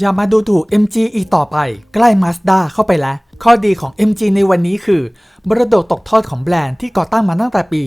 อย่ามาดูถูก MG อีกต่อไป ใกล้ Mazda เข้าไปแล้ว ข้อดีของ MG ในวันนี้คือมรดกตกทอดของแบรนด์ที่ก่อตั้งมาตั้งแต่ปี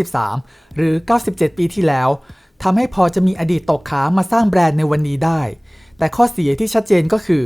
1923 หรือ 97 ปีที่แล้วทำให้พอจะมีอดีตตกขามาสร้างแบรนด์ในวันนี้ได้ แต่ข้อเสียที่ชัดเจนก็คือ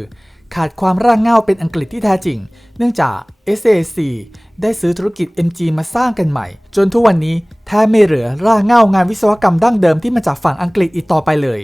ขาดความร่างเงาเป็นอังกฤษที่แท้จริง เนื่องจาก SAC ได้ซื้อธุรกิจ MG มาสร้างกันใหม่ จนทุกวันนี้แทบไม่เหลือร่างเงางานวิศวกรรมดั้งเดิมที่มาจากฝั่งอังกฤษอีกต่อไปเลย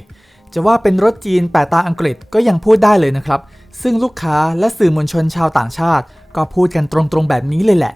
จะว่าเป็นรถจีนแปดตาอังกฤษก็ยังพูดได้เลยนะครับ ซึ่งลูกค้าและสื่อมวลชนชาวต่างชาติ ก็พูดกันตรงๆแบบนี้เลยแหละ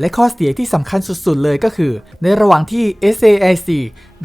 และข้อเสียที่สำคัญสุดๆเลยก็คือ ในระหว่างที่ SAIC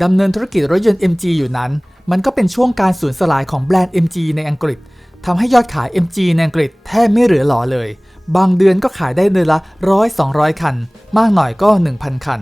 ดำเนินธุรกิจรถยนต์ MG อยู่นั้น มันก็เป็นช่วงการสูญสลายของแบรนด์ MG ในอังกฤษทำให้ยอดขาย MG ในอังกฤษแทบไม่เหลือหลอเลย บางเดือนก็ขายได้เดือนละร้อย200 คัน มากหน่อยก็ 1,000 คัน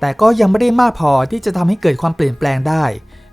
แต่ก็ยังไม่ได้มากพอที่จะทำให้เกิดความเปลี่ยนแปลงได้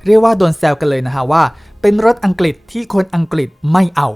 เรียกว่าโดนแซวกันเลยนะฮะว่า เป็นรถอังกฤษที่คนอังกฤษไม่เอา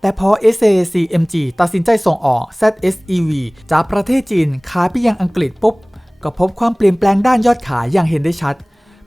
แต่พอ SAC MG ตัดสินใจส่งออก ZSEV จากประเทศจีนขายไปยังอังกฤษปุ๊บ ก็พบความเปลี่ยนแปลงด้านยอดขายอย่างเห็นได้ชัด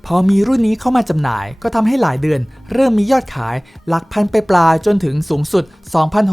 พอมีรุ่นนี้เข้ามาจำหน่ายก็ทำให้หลายเดือน เริ่มมียอดขายหลักพันไปปลายจนถึงสูงสุด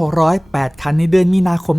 2,608 คันในเดือนมีนาคม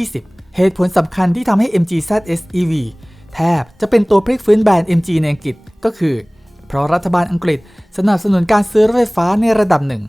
2020เหตุผลสำคัญที่ทำให้ MG ZSEV แทบจะเป็นตัวพลิกฟื้นแบรนด์ MG ในอังกฤษก็คือ เพราะรัฐบาลอังกฤษสนับสนุนการซื้อรถไฟฟ้าในระดับหนึ่ง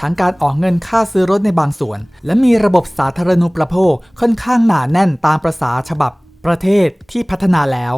ทั้งการออกเงินค่าซื้อรถในบางส่วน และมีระบบสาธารณูปโภคค่อนข้างหนาแน่นตามประษาฉบับ ประเทศที่พัฒนาแล้ว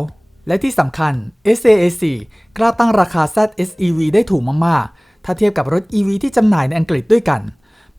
และที่สำคัญ SAAC กล้าตั้งราคา ZSEV ได้ถูกมากๆ ถ้าเทียบกับรถ EV ที่จำหน่ายในอังกฤษด้วยกัน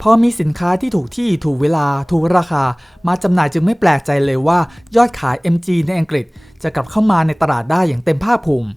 พอมีสินค้าที่ถูกที่ถูกเวลาถูกราคา มาจำหน่ายจึงไม่แปลกใจเลยว่ายอดขาย MG ในอังกฤษ จะกลับเข้ามาในตลาดได้อย่างเต็มภาคภูมิ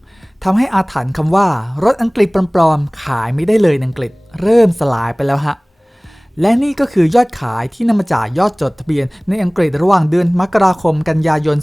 ทำให้อาถรรพ์คำว่ารถอังกฤษปลอมๆขายไม่ได้เลยในอังกฤษ เริ่มสลายไปแล้วฮะ และนี่ก็คือยอดขายที่นำมาจากยอดจดทะเบียนในอังกฤษระหว่างเดือนมกราคมกันยายน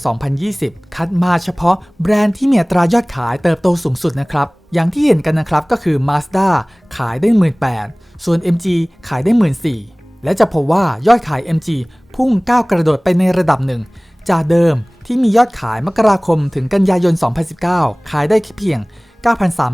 2020 คัดมาเฉพาะแบรนด์ที่มีอัตรายอดขายเติบโตสูงสุดนะครับ อย่างที่เห็นกันนะครับก็คือ Mazda ขายได้ 18,000 ส่วน MG ขายได้ 14,000 และจะพบว่ายอดขาย MG พุ่งก้าวกระโดดไปในระดับหนึ่ง จากเดิมที่มียอดขายมกราคมถึงกันยายน 2019 ขายได้แค่เพียง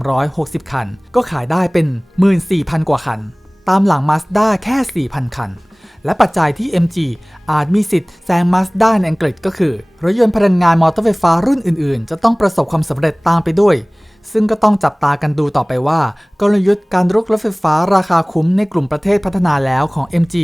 9,360 คัน ก็ขายได้เป็น 14,000 กว่าคัน ตามหลัง Mazda แค่ 4,000 คัน และปัจจัยที่ MG อาจมีสิทธิ์แซง Mazda ในอังกฤษก็คือ รถยนต์พลังงานมอเตอร์ไฟฟ้ารุ่นอื่นๆ จะต้องประสบความสำเร็จตามไปด้วย ซึ่งก็ต้องจับตากันดูต่อไปว่า กลยุทธ์การรุกรถไฟฟ้าราคาคุ้มในกลุ่มประเทศพัฒนาแล้วของ MG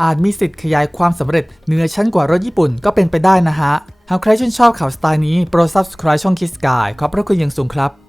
อาจมีสิทธิ์ขยายความสำเร็จเหนือชั้นกว่ารถญี่ปุ่นก็เป็นไปได้นะฮะหากใครชื่นชอบข่าวสไตล์นี้โปรด subscribe ช่อง Kiss Guy ขอบพระคุณอย่างสูงครับ